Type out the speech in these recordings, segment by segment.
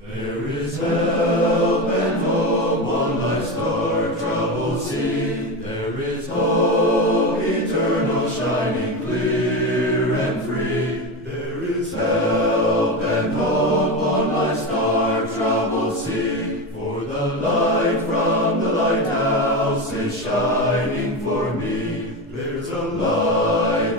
There is help and hope on life's dark, troubled sea. There is hope eternal, shining clear and free. There is help and hope on life's dark, troubled sea. For the light from the lighthouse is shining for me. There's a light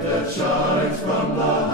that shines from the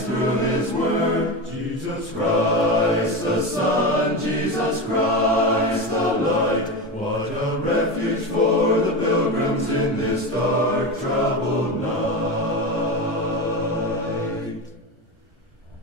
shines through His Word. Jesus Christ, the Son, Jesus Christ, the light. What a refuge for the pilgrims in this dark, troubled night.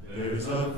There's a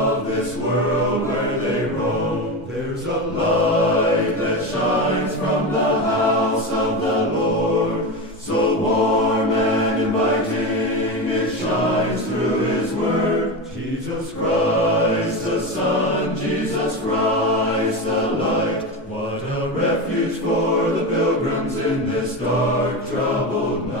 Christ, the Son, Jesus Christ, the light. What a refuge for the pilgrims in this dark, troubled night.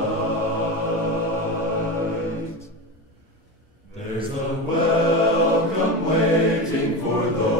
There's a welcome waiting for those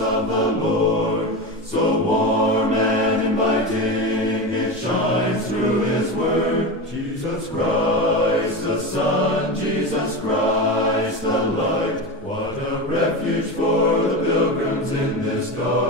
of the Lord, so warm and inviting it shines through His Word. Jesus Christ, the Son, Jesus Christ, the Light. What a refuge for the pilgrims in this dark.